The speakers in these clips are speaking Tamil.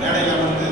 மேடையில் வந்து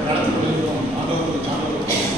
நடத்தி கொண்டிருக்கிறோம் ஆண்டவருக்கு சான்றோருக்கும்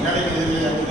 மேடை வந்து என்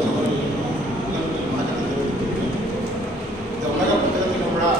சகோதரிகளுக்கும் வணக்கத்தை இந்த உலக புத்தகத்தின் விழா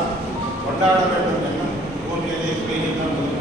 கொண்டாட வேண்டும் என்னும் தோன்றியதே ஸ்பெயினில் தான்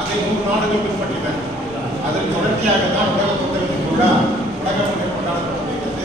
அதை மூன்று நாடுகள் பின்பற்றின. அதன் தொடர்ச்சியாக தான் உலக புத்தகத்தின் விழா உலகம் கொண்டாடப்பட்டிருக்கிறது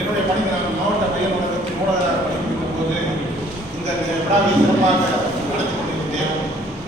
என்னுடைய பணி நான் மாவட்ட பயிர் உலகத்தின் மூலதராக பணிபுரியும் போது இந்த விழாவை சிறப்பாக நடத்தி கொண்டிருந்தேன்.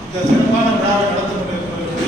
இந்த சிறப்பான விழாவை நடத்தி கொண்டிருப்பதற்கு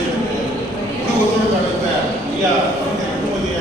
முழு ஒத்துழைப்பு அளித்த ஐயா கவிஞர் வெகுமதி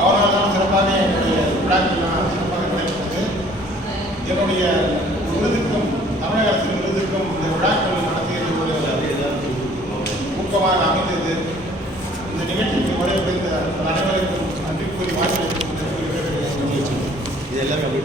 அவரால் தான் சிறப்பாக என்னுடைய விழாக்கள் நான் சிறப்பாக நடைபெற்றது. என்னுடைய விருதுக்கும் தமிழக அரசின் விருதுக்கும் இந்த விழாக்கள் நடத்தியது ஒரு ஊக்கமாக அமைந்தது. இந்த நிகழ்ச்சிக்கு முறை புரிந்த அனைவருக்கும் நன்றி கூறி வாய்ப்பு இது எல்லாமே அப்படியே